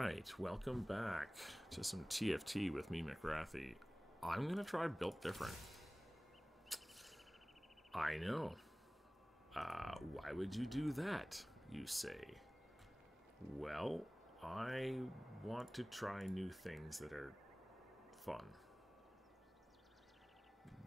Alright, welcome back to some TFT with me, McWrathy. I'm going to try Built Different. I know. Uh, why would you do that, you say? Well, I want to try new things that are fun.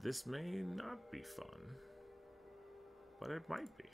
This may not be fun, but it might be.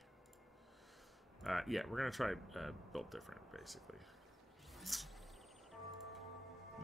Uh, yeah, we're going to try uh, Built Different, basically.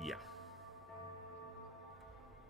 Yeah.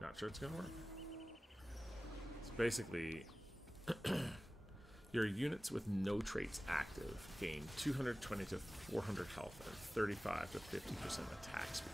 Not sure it's to work. It's basically your units with no traits active gain 220 to 400 health and 35 to 50% attack speed.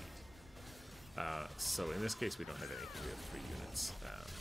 Uh, so in this case, we don't have any. We have three units. Um,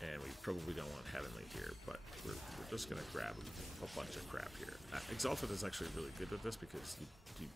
and we probably don't want Heavenly here, but we're, we're just going to grab a, a, bunch of crap here. Uh, Exalted is actually really good with this because you, you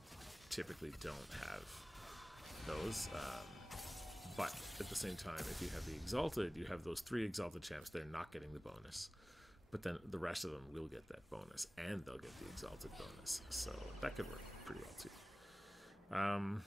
typically don't have those. Um, but at the same time, if you have the Exalted, you have those three Exalted champs, they're not getting the bonus. But then the rest of them will get that bonus, and they'll get the Exalted bonus. So that could work pretty well too. Um,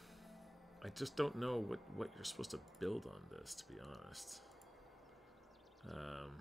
I just don't know what, what you're supposed to build on this, to be honest. Um,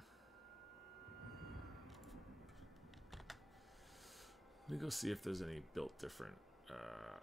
let me go see if there's any built different uh,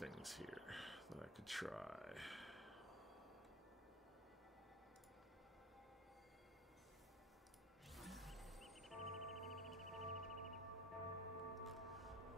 things here that I could try.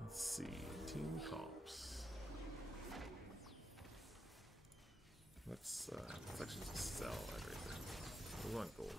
Let's see, team comps. Let's, uh, let's actually just sell everything. We want gold.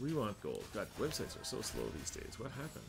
We want gold. God, websites are so slow these days. What happened?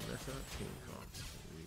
Meta team comps. We,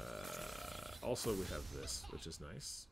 uh, uh, also, we have this, which is nice.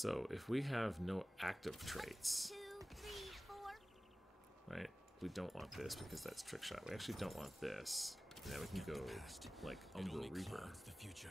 So if we have no active traits, right, we don't want this because that's trick shot. We actually don't want this. And then we can go like Umbral Reaper. The future.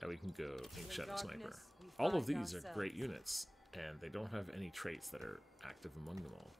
And we can go Ink Shadow Sniper. All of these are great units, and they don't have any traits that are active among them all.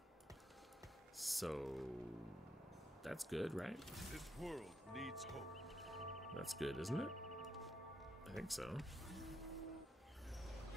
So that's good, right? This world needs hope. That's good, isn't it? I think so.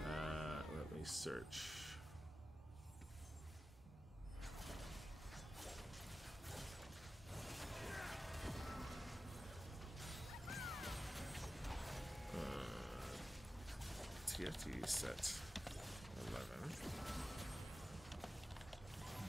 Uh, let me search. Uh, TFT set 11.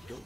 Built.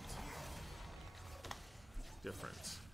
Different.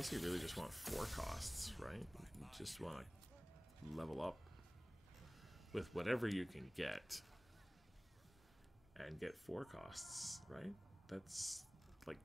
Guess you really just want four costs, right? You just want to level up with whatever you can get and get four costs, right? That's like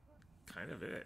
kind of it.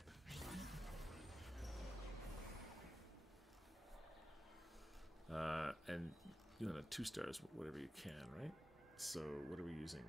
Uh, and you know, two stars, whatever you can, right? So what are we using?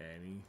Annie,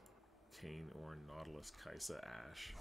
Kayn, or Nautilus, Kaisa, Ashe.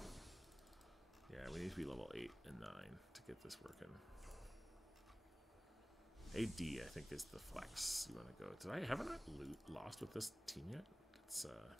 Yeah, we need to be level 8 and 9 to get this working. AD, I think, is the flex you want to go. Did I haven't I lost with this team yet? It's uh,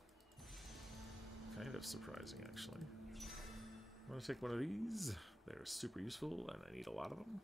kind of surprising, actually. I'm going to take one of these. They're super useful, and I need a lot of them.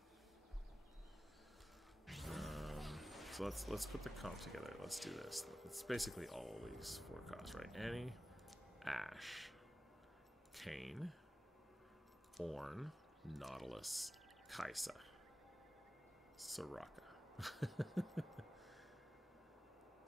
Um, so let's let's put the comp together. Let's do this. It's basically all these four costs, right? Annie, Ashe, Kayn, Ornn, Nautilus, Kaisa, Soraka.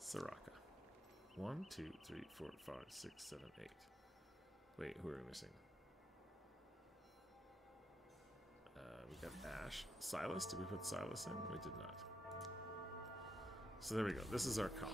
Soraka. One, two, three, four, five, six, seven, eight. Wait, who are we missing? Uh, we got Ashe. Sylas? Did we put Sylas in? We did not. So there we go. This is our comp.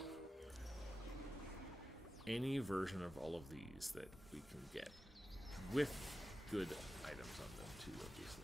Any version of all of these that we can get with good items on them too, obviously.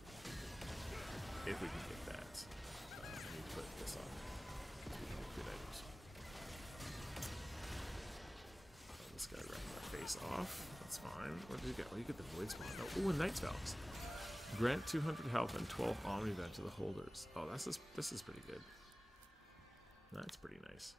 If we can get that. Uh, let me put this on. We can get good items. Oh, this guy in my face off. That's fine. What did you get? Oh, you get the Void Spawn. Oh, ooh, a Knight's Valves. Grant 200 health and 12 Omnivamp to the holders. Oh, that's just, this is pretty good. That's pretty nice.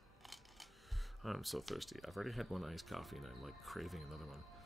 I'm so thirsty. I've already had one iced coffee and I'm like craving another one.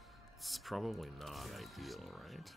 It's probably not ideal, right?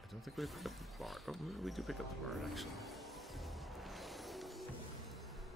I don't think we pick up the bard. Oh, we do pick up the bard actually.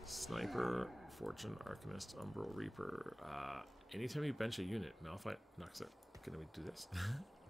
Sniper, Fortune, Arcanist, Umbral Reaper. Uh, anytime you bench a unit, Malphite knocks it. Can we do this?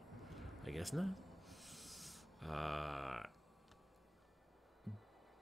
I guess not. Uh,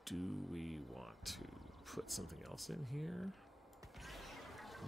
do we want to put something else in here?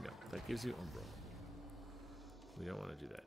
No, that gives you Umbral. We don't want to do that.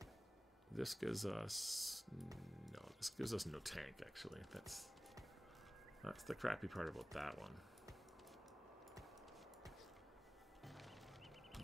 This gives us no. This gives us no tank. Actually, that's that's the crappy part about that one.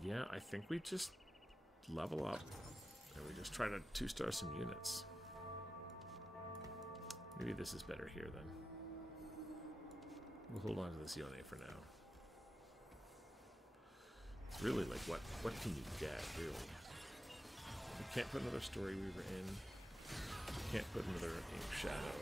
Yeah, I think we just level up and we just try to two-star some units. Maybe this is better here then. We'll hold on to this Yone for now. Really like what what can you get really? We can't put another Story Weaver in. We can't put another Ink Shadow.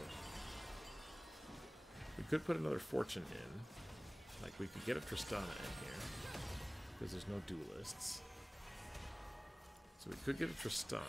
We could put another Fortune in. Like we could get a Tristana in here because there's no duelists. So we could get a Tristana.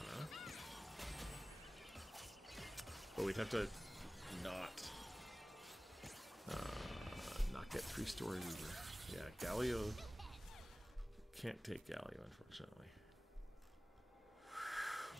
But we'd have to not uh, not get three-story Weaver. Yeah, Galio can't take Galio, unfortunately.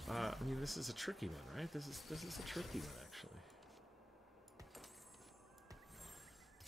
Uh, I mean, this is a tricky one, right? This is this is a tricky one, actually.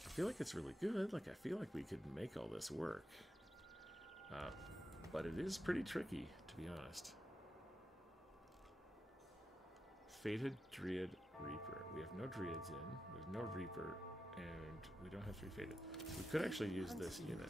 I feel like it's really good. Like, I feel like we could make all this work. Uh, but it is pretty tricky, to be honest. Fated Druid Reaper. We have no Druids in. We have no Reaper, and we don't have three Fated. We could actually use this unit.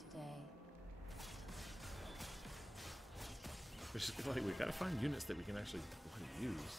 Which is like, we gotta find units that we can actually use.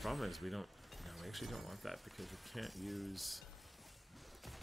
Problem is, we don't, no, we actually don't want that because we can't use,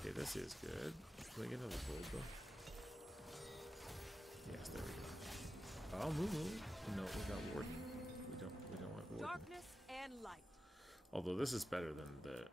okay, this is good. Can we get another gold though? Yes, there we go. Oh, move, move. No, we got Warden. We don't, we don't want Warden. Darkness and light. Although this is better than the,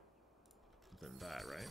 than that, right?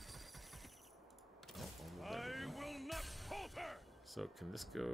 Oh, oh I will not falter! So can this go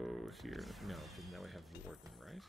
here? No, because now we have Warden, right?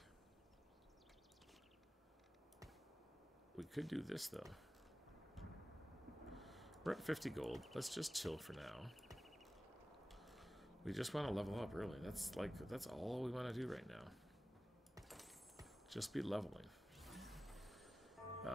We could do this, though. We're at 50 gold. Let's just chill for now. We just want to level up early. That's like, that's all we want to do right now. Just be leveling. Uh,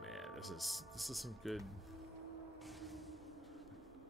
man, this is, this is some good,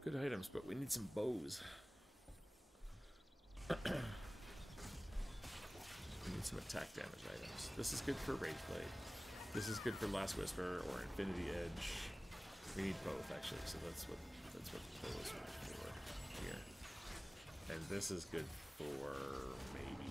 good items, but we need some bows. We need some attack damage items. This is good for Rage Blade. This is good for Last Whisper or Infinity Edge. We need both actually, so that's what that's what the bow is for here. And this is good for maybe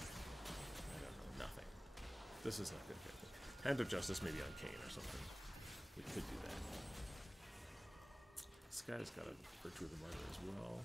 I don't know, nothing. This is not good. for Hand of Justice maybe on Kayn or something. We could do that. This guy's got a Virtue of the Martyr as well.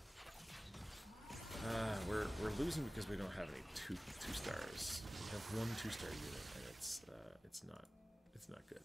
Uh, we're we're losing because we don't have any two two stars. We have one two star unit, and it's uh, it's not it's not good.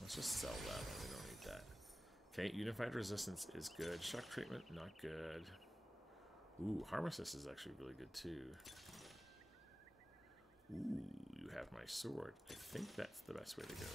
Let's just sell that. We don't need that. Okay, unified resistance is good. Shock treatment not good. Ooh, harm assist is actually really good too. Ooh, you have my sword. I think that's the best way to go.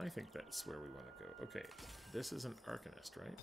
I think that's where we want to go. Okay, this is an Arcanist, right?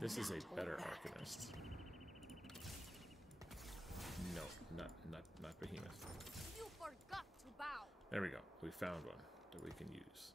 This is a better Arcanist. No, not not not Behemoth. You forgot to bow. There we go. We found one that we can use.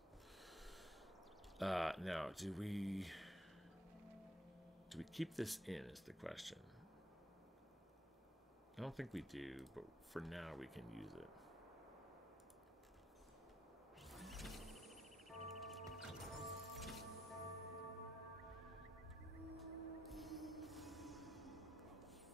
Uh, now, do we do we keep this in? Is the question. I don't think we do, but for now we can use it.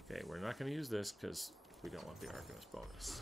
Okay, we're not going to use this because we don't want the Arcanist bonus.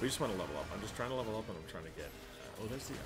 We just want to level up. I'm just trying to level up and I'm trying to get... Uh, oh, there's the IE.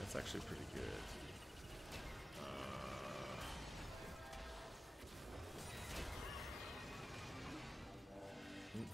That's actually pretty good. Uh,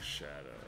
Shadow.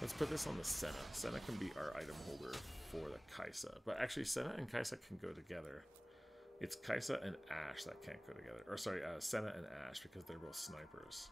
Let's put this on the Senna. Senna can be our item holder for the Kaisa. But actually, Senna and Kaisa can go together. It's Kaisa and Ashe that can't go together. Or sorry, uh, Senna and Ashe because they're both snipers.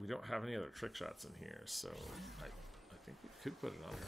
We don't have any other trick shots in here, so I, I think we could put it on her.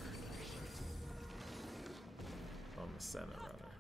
On the Senna, rather.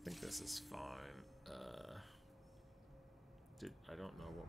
I think this is fine. Uh, did I don't know what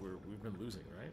we're we've been losing, right?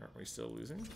Aren't we still losing?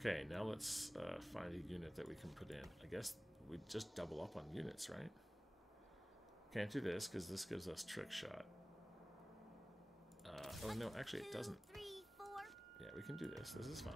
Okay, now let's uh, find a unit that we can put in. I guess we just double up on units, right? Can't do this because this gives us trick shot. Uh, oh no, actually it doesn't. Yeah, we can do this. This is fine.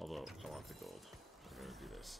Although, I want the gold. We're gonna do this.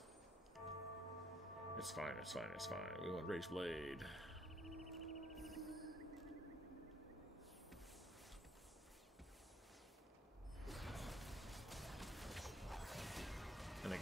It's fine, it's fine, it's fine. We want Rage Blade.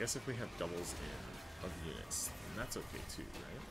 Guess if we have doubles in of units, then that's okay too, right?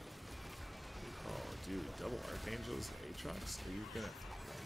Oh, dude, double Archangels, Aatrox? Are you gonna...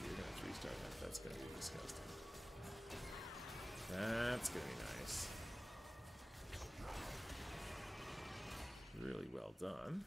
You're gonna three-star that. That's gonna be disgusting. That's gonna be nice. Really well done.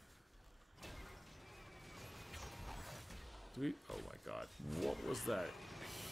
Do we... Oh my god. What was that?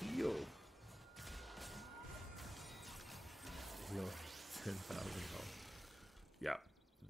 Heal. Heal 10,000 health. Yeah,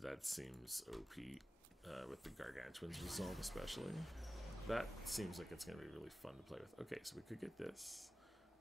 that seems OP uh, with the Gargantuan's Resolve especially. That seems like it's going to be really fun to play with. Okay, so we could get this.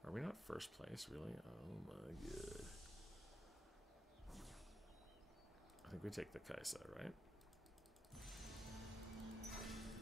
Are we not first place, really? Oh my god. I think we take the Kaisa, right?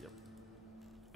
Yep.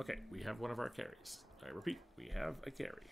Okay, we have one of our carries. I repeat, we have a carry.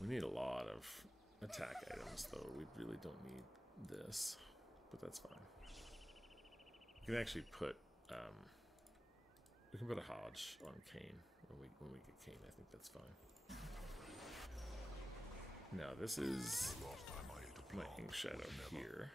We need a lot of attack items, though. We really don't need this, but that's fine. We can actually put, um, we can put a Hodge on Kayn when we when we get Kayn. I think that's fine. Now this is my Ink Shadow here.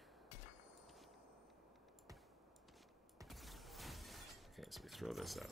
Okay, so we throw this out.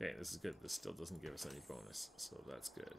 Okay, this is good. This still doesn't give us any bonus, so that's good.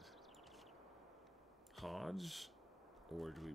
Hodge? Or do we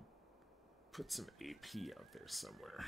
put some AP out there somewhere?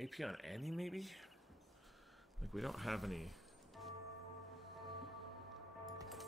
AP on Annie, maybe? Like, we don't have any...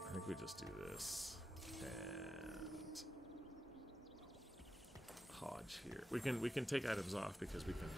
I think we just do this. And... Hodge here. We can we can take items off because we can...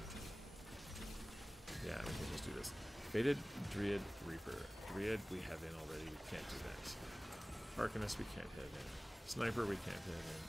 Yeah, we can just do this. Fated Druid Reaper. Druid we have in already, we can't do that. Arcanist we can't have in. Sniper we can't have in.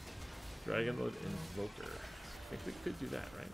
Dragonlord Invoker. I think we could do that, right?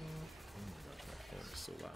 Oh my gosh, my phone is so loud.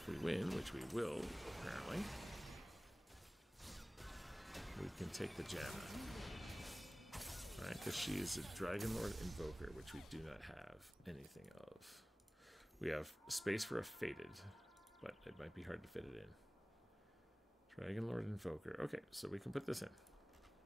If we win, which we will, apparently, we can take the Janna. Right, because she is a Dragonlord Invoker, which we do not have anything of. We have space for a Fated, but it might be hard to fit it in. Dragonlord Invoker. Okay, so we can put this in.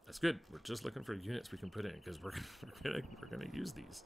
That's good. We're just looking for units we can put in because we're, we're gonna we're gonna use these.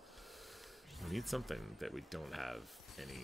We need something that we don't have any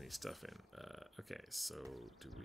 any stuff in. Uh, okay, so do we?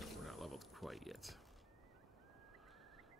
No, we're not leveled quite yet.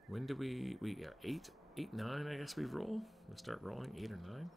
When do we? We are eight, eight, nine. I guess we roll. We start rolling eight or nine.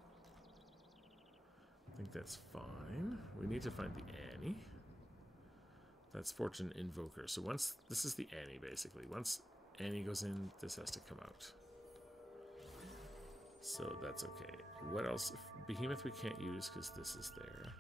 I think that's fine. We need to find the Annie. That's Fortune Invoker. So once this is the Annie, basically. Once Annie goes in, this has to come out. So that's okay. What else? Behemoth we can't use because this is there.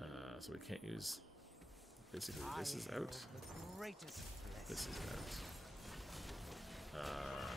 Uh, so we can't use. Basically, this is out. This is out. Uh,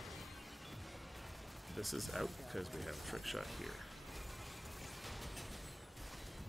this is out because we have trick shot here.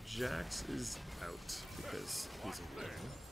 Jax is out because he's a wing.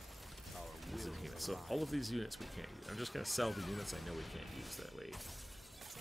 Behemoth. So all of these units we can't use. I'm just gonna sell the units I know we can't use that way.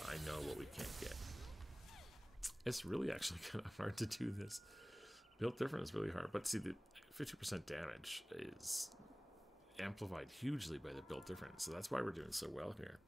I know what we can't get. It's really actually kind of hard to do this. Built different is really hard, but see the 50% damage is amplified hugely by the built different, so that's why we're doing so well here.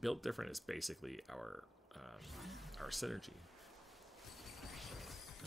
Built different is basically our um, our synergy.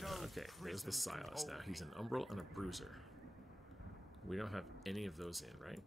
Uh, okay, there's the Sylas now. He's an Umbral and a Bruiser. We don't have any of those in, right?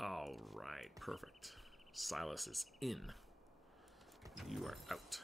All right, perfect. Sylas is in. You are out.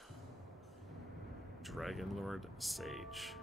Dragon Lord Sage.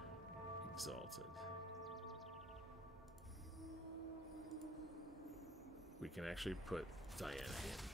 Exalted. We can actually put Diana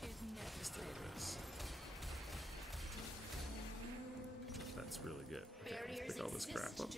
in instead of this. That's really good. Okay, let's pick all this crap up.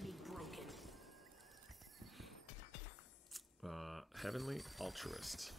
Uh, Heavenly Altruist.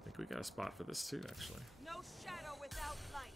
I think we got a spot for this too, actually. No shadow without light.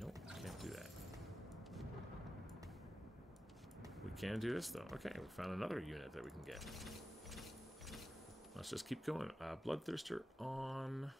Nope, can't do that. We can do this though. Okay, we found another unit that we can get. Let's just keep going. Uh, Bloodthirster on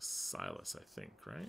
Sylas, I think, right?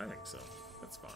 I think so. That's fine.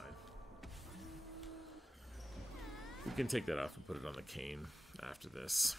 We can take that off and put it on the Kayn after this.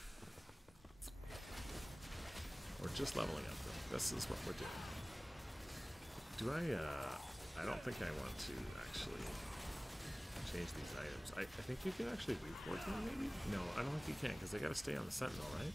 We're just leveling up though. This is what we're doing. Do I, uh, I don't think I want to actually change these items. I, I think you can actually reforge them maybe? No, I don't think you can because they gotta stay on the Sentinel, right?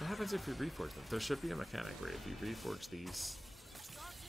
What happens if you reforge them? There should be a mechanic where if you reforge these,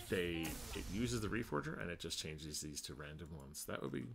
they, it uses the reforger and it just changes these to random ones. That would be,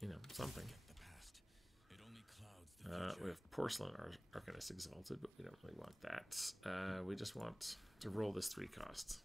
you know, something. The past. It only clouds the Uh, we have Porcelain Ar Arcanist Exalted, but we don't really want that. Uh, we just want to roll this three cost.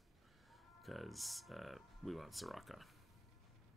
Because uh, we want Soraka,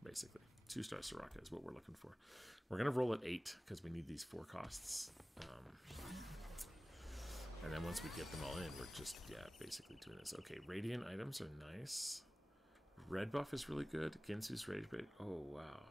basically. Two star Soraka is what we're looking for. We're going to roll at eight because we need these four costs. Um, and then once we get them all in, we're just, yeah, basically doing this. Okay, Radiant items are nice. Red buff is really good. Guinsoo's Rage Blade. Oh, wow.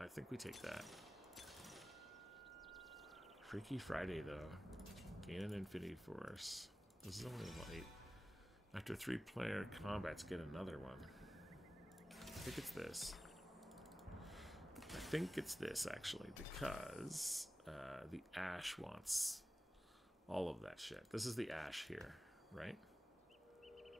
I think we take that. Freaky Friday, though. Gain an Infinity Force. This is only 8. After three player combats, get another one. I think it's this. I think it's this, actually, because uh, the Ashe wants all of that shit. This is the Ashe here, right?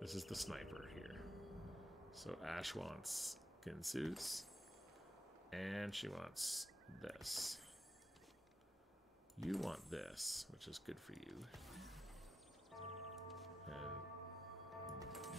This is the Sniper here. So Ashe wants Guinsoo's, and she wants this. You want this, which is good for you. And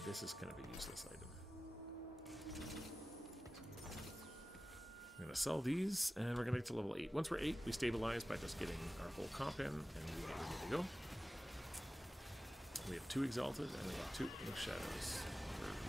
this is kind of a useless item. I'm going to sell these, and we're going to get to level 8. Once we're 8, we stabilize by just getting our whole comp in, and we are ready to go. We have two Exalted, and we have two Ink Shadows.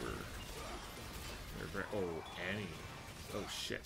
We're, we're, we're very... Oh, Annie. Oh, shit.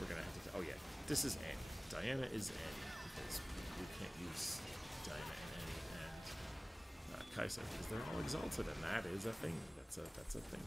We're going to have to... Oh, yeah. This is Annie. Diana is Annie, because we can't use Diana and Annie and uh, Kaisa, because they're all Exalted, and that is a thing. That's a, that's a thing.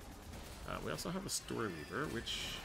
Uh, we also have a Story Weaver, which...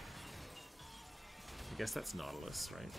I guess that's Nautilus, right?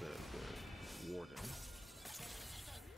The, the Warden.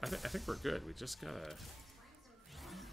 I, th I think we're good. We just gotta...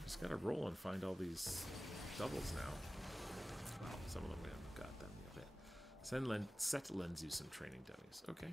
Just gotta roll and find all these doubles now. Some of them we yet. Send Sett lends you some training dummies. Okay.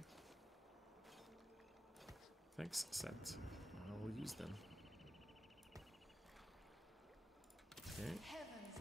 Thanks, Sett. I will use them. Okay.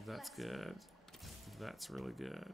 That's good. That's really good.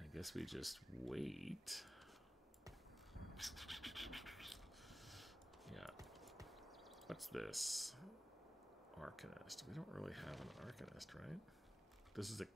I guess we just wait. Yeah. What's this? Arcanist. We don't really have an Arcanist, right? This is a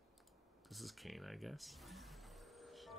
this is Kayn, I guess.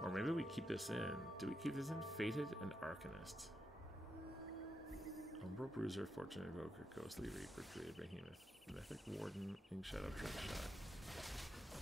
Or maybe we keep this in. Do we keep this in? Fated and Arcanist. Umbral Bruiser, Fortune Evoker, Ghostly Reaper, Druid Behemoth, Mythic Warden, Ink Shadow Trickshot,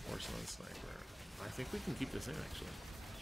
Porcelain Sniper. I think we can keep this in actually.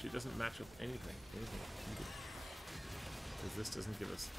She doesn't match up anything. Anything. Because this doesn't give us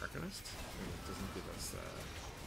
Arcanist, and it doesn't give us uh,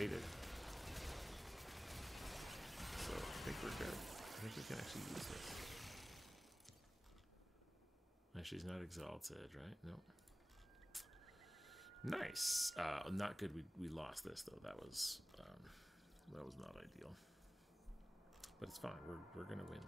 Fated. So I think we're good. I think we can actually use this. And she's not exalted, right? No. Nice. Uh, not good. We we lost this though. That was um, that was not ideal. But it's fine. We're we're gonna win.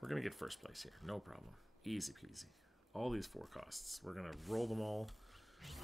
We're gonna get first place here. No problem. Easy peasy. All these four costs. We're gonna roll them all.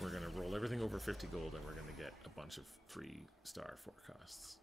We're gonna roll everything over 50 gold, and we're gonna get a bunch of free star forecasts.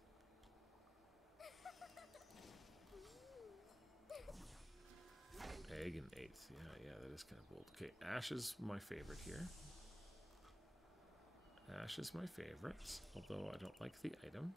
Egg and eighth. Yeah, yeah, that is kind of bold. Okay, Ashe is my favorite here. Ashe is my favorite, although I don't like the item.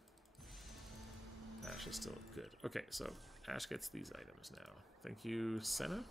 Ashe is still good. Okay, so Ashe gets these items now. Thank you, Senna,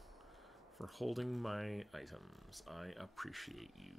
for holding my items. I appreciate you.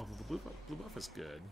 Although the blue buff, blue buff is good.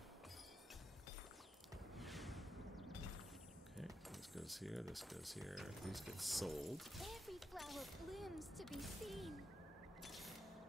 Okay, this goes here, this goes here. These get sold. Every flower blooms to be seen.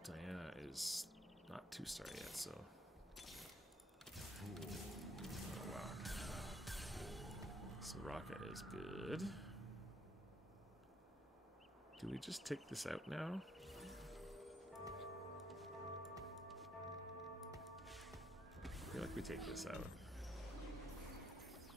Diana is not two star yet, so. Oh wow. Soraka is good. Do we just take this out now? Feel like we take this out.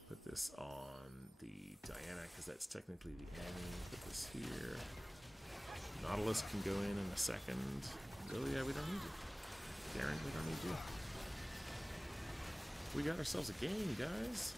Put this on the Diana, because that's technically the Annie. Put this here. Nautilus can go in in a second. Really? Yeah, we don't need you. Darren, we don't need you. We got ourselves a game, guys.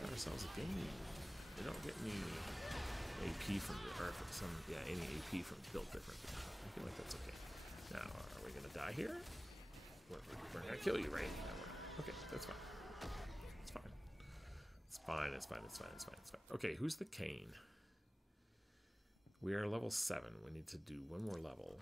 Got ourselves a game. We don't get any AP from the, or some, yeah, any AP from built different. I feel like that's okay. Now, are we gonna die here? We're, we're gonna kill you, right? Okay, that's fine. It's fine. It's fine, it's fine, it's fine, it's fine, it's fine. Okay, who's the Kayn? We are level 7. We need to do one more level.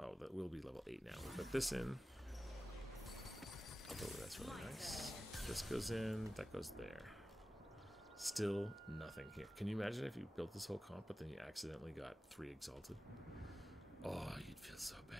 Oh, that will be level 8 now. We put this in. Oh, that's really nice. This goes in, that goes there. Still nothing here. Can you imagine if you built this whole comp, but then you accidentally got 3 exalted? Oh, you'd feel so bad.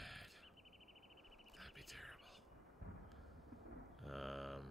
That'd be terrible. Um,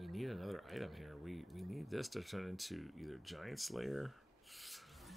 we need another item here. We we need this to turn into either Giant Slayer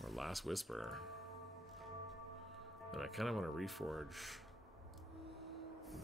or Last Whisper. And I kind of want to reforge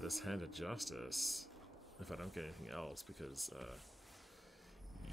this Hand of Justice if I don't get anything else because, uh,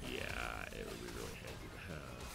yeah, it would be really handy to have.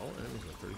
All enemies are 35%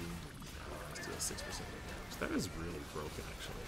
wounded now. Still 6% damage. That is really broken, actually.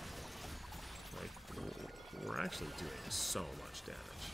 Like, we're- actually doing so much damage.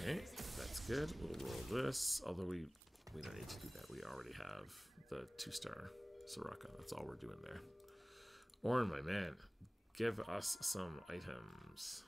Okay, that's good. We'll roll this. Although we we don't need to do that. We already have the two star Soraka. That's all we're doing there. Ornn, my man, give us some items.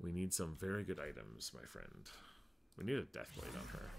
We need some very good items, my friend. We need a death blade on her.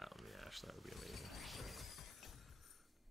Out in the Ashe, that would be amazing.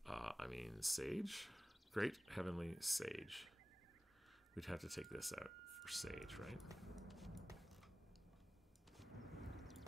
Uh, I mean, sage. Great heavenly sage. We'd have to take this out for sage, right?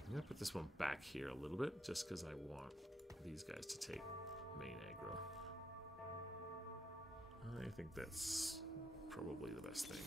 I'm gonna put this one back here a little bit, just because I want these guys to take main aggro. I think that's probably the best thing.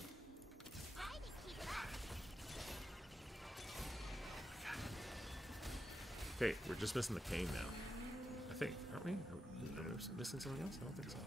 Okay, we're just missing the Kayn now. I think, aren't we? Are, we missing something else? I don't think so.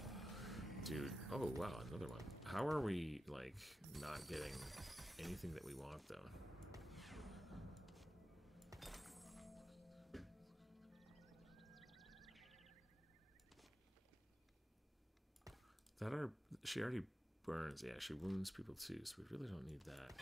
Dude, oh wow, another one. How are we, like, not getting anything that we want, though? That are she already burns. Yeah, she wounds people too, so we really don't need that.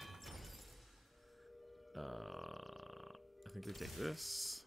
Uh, I think we take this.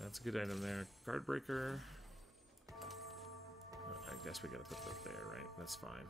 That's a good item there. Guard breaker. Uh, I guess we gotta put that there, right? That's fine.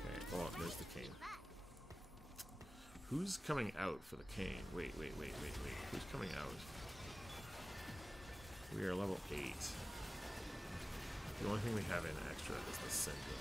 Okay. Oh, there's the Kayn. Who's coming out for the Kayn? Wait, wait, wait, wait, wait. Who's coming out? We are level 8. The only thing we have in extra is the Syndra.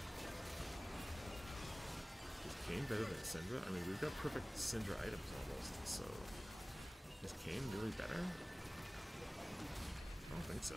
Is Kayn better than Syndra? I mean, we've got perfect Syndra items almost, so... Is Kayn really better? I don't think so.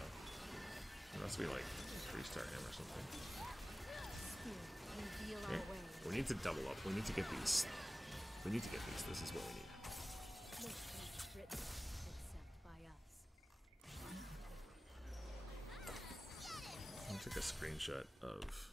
Unless we like three star him or something. Okay. We need to double up. We need to get these. We need to get these. This is what we need. No fate is written except by us. Let me take a screenshot of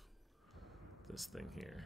this thing here.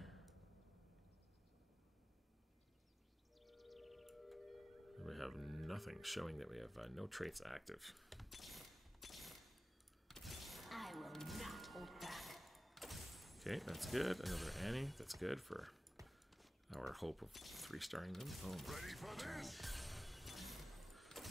We have nothing showing that we have uh, no traits active. I will not hold back. Okay, that's good. Another Annie. That's good for our hope of three starring them. Oh my. Ready for this?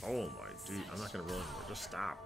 Oh my dude. I'm not gonna roll anymore. Just stop.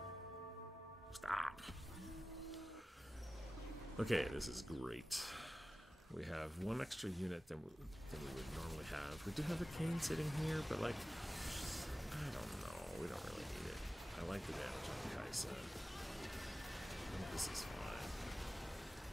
Stop. Okay, this is great. We have one extra unit than we, than we would normally have. We do have a Kayn sitting here, but like, I don't know. We don't really need it. I like the damage on Kaisa. I think this is fine.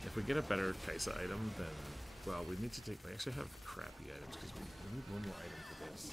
If we get a better Kaisa item, then, well, we need to take, we actually have crappy items because we, need one more item for this.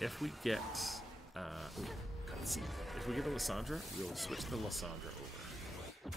If we get, uh. If we get a Lysandra, we'll switch the Lysandra over.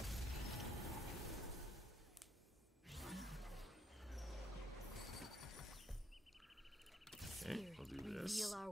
Okay, we'll do Spirit, this. reveal our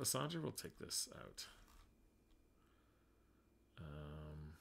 Yeah, way. if we get Lysandra, we'll take this out. Um,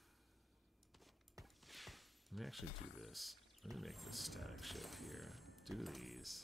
let me actually do this. Let me make this static shift here. Do these.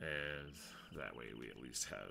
And that way we at least have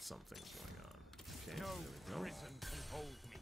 something going on. Okay, No there we go. prison can hold me.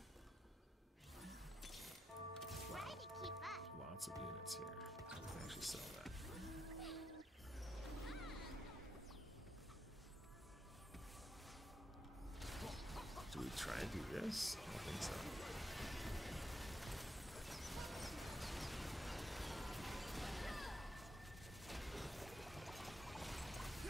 Try to keep up. Lots of units here. Do and this? I don't think so.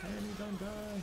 Annie, don't die.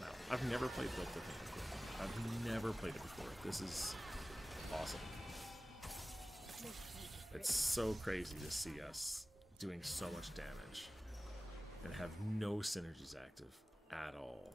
Wow, I've never played Built Different before. I've never played it before. This is awesome. It's so crazy to see us doing so much damage and have no synergies active at all.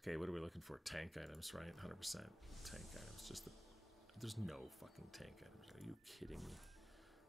Okay, what are we looking for? Tank items, right? 100% tank items. Just the, there's no fucking tank items. Are you kidding me?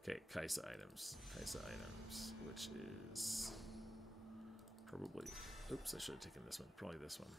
Okay, Kaisa items. Kaisa items, which is probably. Oops, I should have taken this one. Probably this one.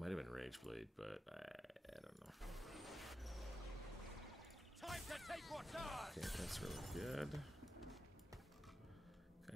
Might have been Rage Blade, but I, I don't know. Time to take what's ours! Okay, that's really good.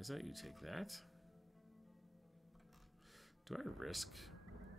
Kaisa, you take that. Do I risk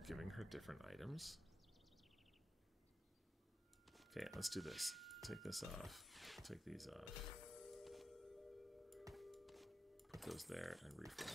giving her different items? Okay, let's do this. Take this off. Take these off. Put those there and refill.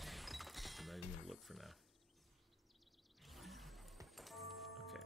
I'm not even gonna look for now. Okay.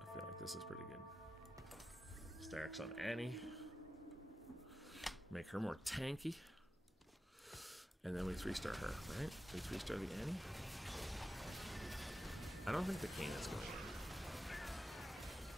I feel like this is pretty good. Stacks on Annie. Make her more tanky. And then we three star her, right? We three star the Annie. I don't think the Kayn is going in.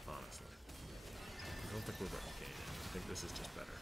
Honestly. I don't think we're putting Kayn in. I think this is just better.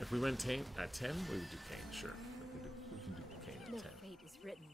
If we went at 10, we would do Kayn, sure. We, do, we can do Kayn No at 10. fate is written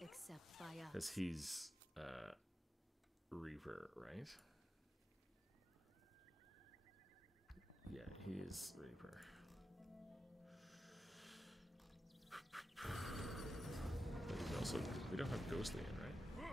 except by us. Because he's uh, Reaver, right? Yeah, he is Reaper. Also we don't have Ghostly in, right?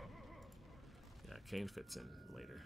Yeah, Kayn fits in later.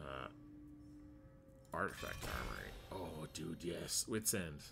Uh, artifact armory. Oh, dude, yes. Wits End.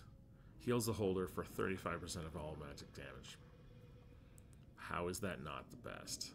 Heals the holder for 35% of all magic damage. How is that not the best?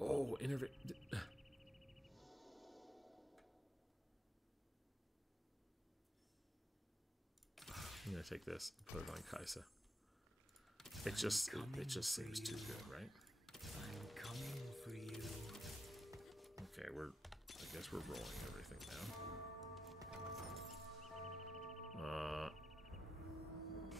Oh, innovate. I'm gonna take this, and put it on Kaisa. It just, it, it just seems too good, right? I'm coming for you. Okay, we're, I guess we're rolling everything now. Uh,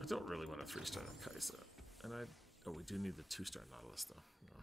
I don't really want a three star on Kaisa, and I, oh, we do need the two star Nautilus though. No.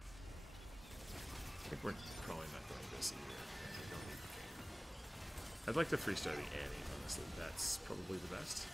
I think we're probably not going this either. we don't need the Kayn. I'd like to three star the Annie, honestly. That's probably the best.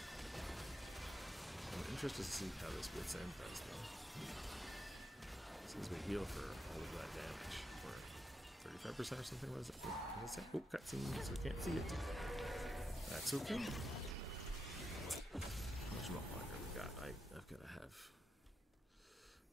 I'm interested to see how this Wits End does, though. Since we heal for all of that damage. Or 35% or something, what is it? What did it? Oh, cutscene, so we can't see it. That's okay. How much more longer we got? I, I've got to have...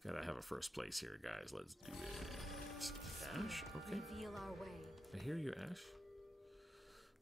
Gotta have a first place here, guys. Let's do it. Ashe? Okay. Reveal our way. I hear you, Ashe.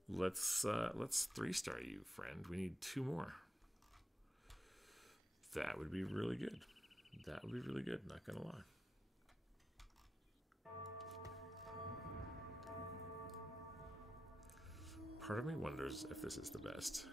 Let's uh, let's three star you, friend. We need two more. That would be really good. That would be really good. Not gonna lie. Part of me wonders if this is the best.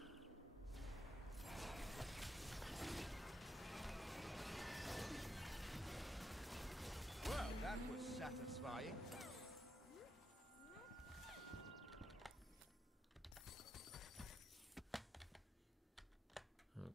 Well, that was satisfying.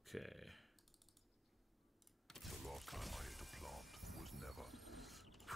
Okay. The last time I ate a plant was never.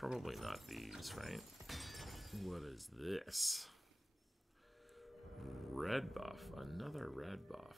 Probably not these, right? What is this? Red buff. Another red buff.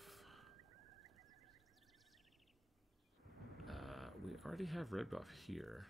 Uh, we already have red buff here.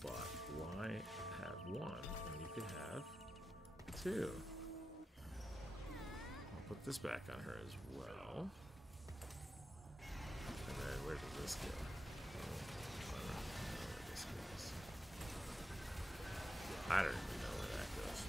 But why have one when you could have two? I'll put this back on her as well. And then where does this go? I don't know where this goes. I don't even know where that goes.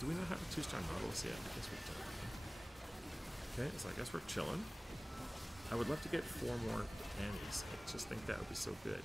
Do we not have a two-star Nautilus yet? I guess we don't. Okay, so I guess we're chilling. I would love to get four more Annies. I just think that would be so good.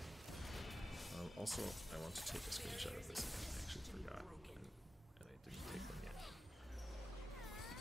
Um, also, I want to take a screenshot of this. I actually forgot, and, and I didn't take one yet.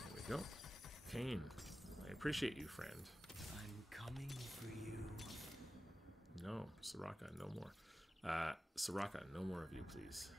There we go. Kayn, I appreciate you, friend. I'm coming for you. No, Soraka, no more. Uh, Soraka, no more of you, please.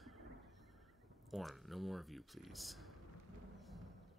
Ornn, no more of you, please.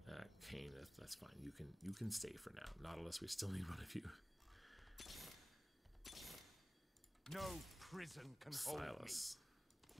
Uh, Kayn, that's, that's fine. You can you can stay for now. Nautilus, we still need one of you. No prison can hold me. Sylas.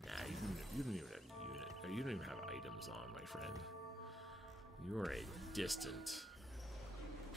Nah, you don't, you don't even have unit. Or you don't even have items on, my friend. You are a distant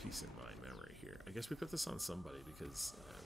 piece in my memory here. I guess we put this on somebody because uh,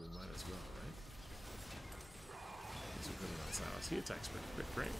we might as well, right? Guess we put it on Sylas. He attacks pretty quick, right?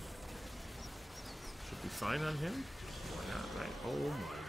Should be fine on him. Why not, right? Oh my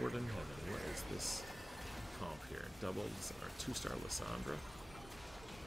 lord in heaven, what is this comp here? Doubles our two-star Lissandra.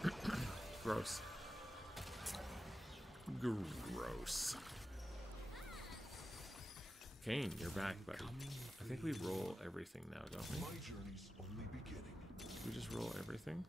Gross. Gross. Kayn, you're back, buddy. I think we roll everything now, don't we? My journey's only beginning. We just roll everything.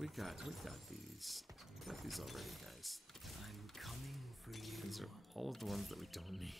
Monsters are everywhere. We got, we got these. We got these already, guys. I'm coming for you. These are all of the ones that we don't need.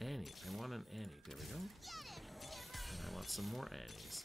Annie, I want an Annie. There we go. And I want some more Annies.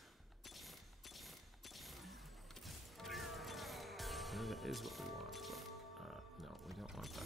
That is what we want, but uh, no, we don't want that.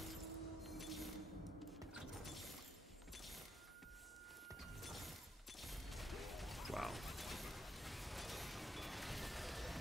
Wow.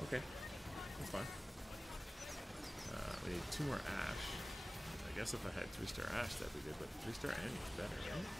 Okay, fine. Uh, we need two more Ashe. I guess if I had three star Ashe, that'd be good, but three star Annie is better, right?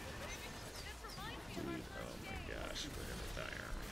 Dude, oh my gosh, we're gonna die, aren't we?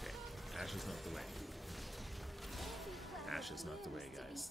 Okay, Ashe is not the way. Ashe is not the way, guys.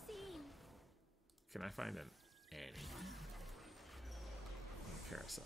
Can I find an Annie? Carousel.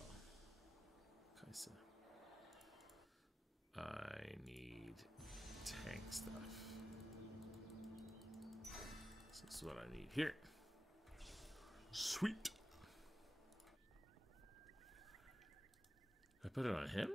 What I need here. Sweet. I put it on him?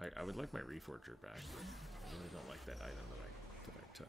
I, I would like my reforger back. I really don't like that item that I that I took.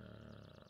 Uh,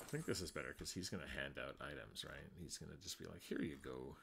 I think this is better because he's going to hand out items, right? He's going to just be like, here you go.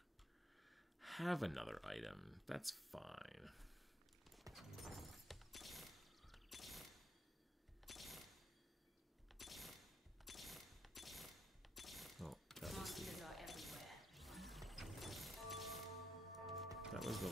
Have another item. That's fine.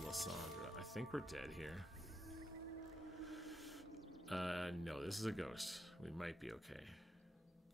The. I think we're dead here. Uh, no, this is a ghost. We might be okay.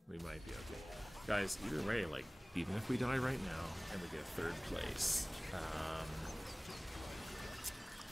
We might be okay. Guys, either way, like, even if we die right now and we get third place, um,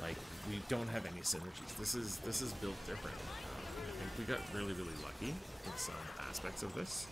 like we don't have any synergies. This is this is built different. Um, I think we got really really lucky in some aspects of this.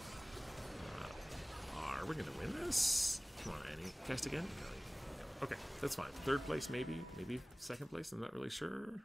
Uh, are we gonna win this? Come on, Annie, cast again. Okay, that's fine. Third place, maybe, maybe second place. I'm not really sure.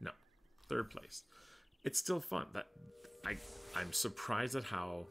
No, third place. It's still fun. That I I'm surprised at how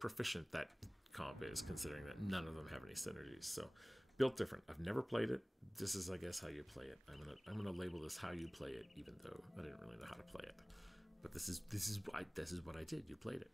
proficient that comp is, considering that none of them have any synergies. So built different. I've never played it. This is, I guess, how you play it. I'm gonna I'm gonna label this how you play it, even though I didn't really know how to play it. But this is this is I, this is what I did. You played it.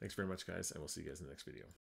Thanks very much, guys, and we'll see you guys in the next video.